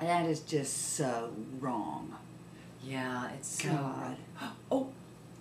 That is just so wrong. Yeah, it's so. God. Oh,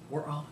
we're on.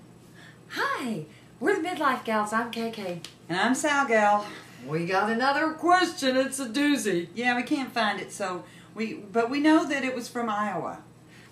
Hi, we're the Midlife Gals. I'm KK. And I'm Sal Gal. We got another question. It's a doozy. Yeah, we can't find it, so we but we know that it was from Iowa.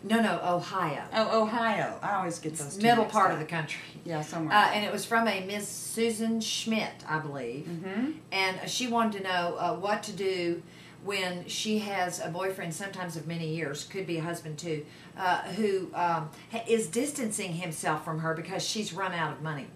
No, no, Ohio. Oh, Ohio. I always get those two Middle part of the country. Yeah, somewhere. Uh, and it was from a Miss Susan Schmidt, I believe. mm-hmm. And she wanted to know uh, what to do when she has a boyfriend, sometimes of many years, could be a husband too, uh, who um, is distancing himself from her because she's run out of money.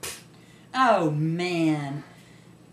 Oh man.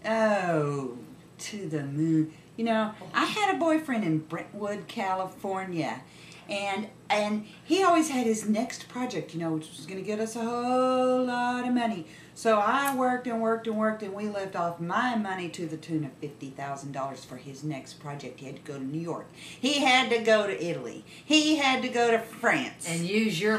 Oh, to the moon. You know, I had a boyfriend in Brentwood, California. And and he always had his next project, you know, which was going to get us a whole lot money. So I worked and worked and worked, and we lived off my money to the tune of fifty thousand dollars for his next project. He had to go to New York. He had to go to Italy. He had to go to France And use your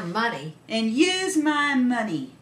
money. and use my money.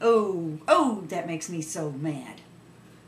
Oh, oh, that makes me so mad.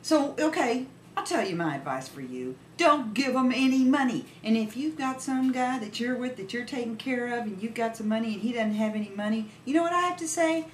So, okay, I'll tell you my advice for you. Don't give them any money. And if you've got some guy that you're with that you're taking care of and you've got some money and he doesn't have any money, you know what I have to say?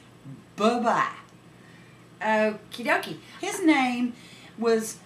Bye bye. Okie dokie. His name was,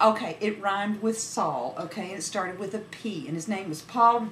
okay, it rhymed with Saul, okay, and it started with a P, and his name was Paul.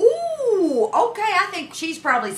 Ooh, okay. I think she's probably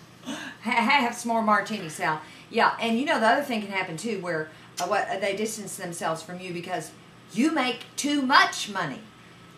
have some more martini, Sal. Yeah, and you know the other thing can happen too, where uh, what uh, they distance themselves from you because you make too much money.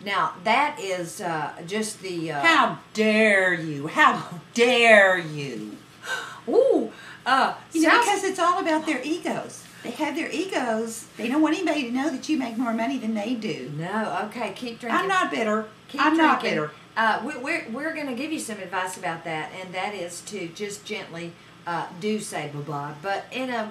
Now that is uh, just the uh, How dare you? How dare you? ooh uh You know, because it's all about their egos. They have their egos. They don't want anybody to know that you make more money than they do. no okay keep drinking. I'm not bitter. Keep I'm not drinking. bitter. Uh, we, we're we're going to give you some advice about that, and that is to just gently uh, do say bye bye, but in a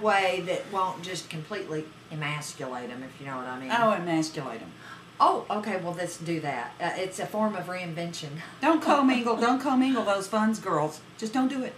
way that won't just completely emasculate them, if you know what I mean. Oh, emasculate them. Oh, okay. Well, let's do that. Uh, it's a form of reinvention. Don't commingle. don't commingle those funds, girls. Just don't do it.